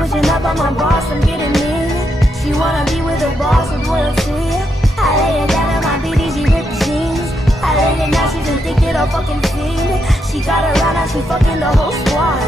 switching up on my boss, I'm getting mean. She wanna be with a boss with loyalty. Fucking fiend. She got her around now, she fucking the whole squad.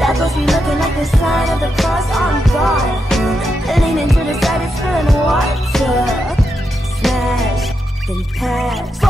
That pussy looking like the sign of the cross on God. Leaning to the side, it's spilling water. Smash, then pass.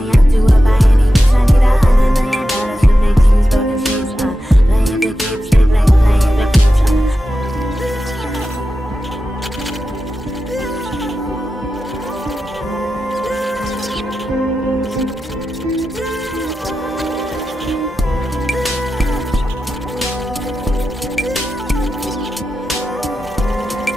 me, I do what I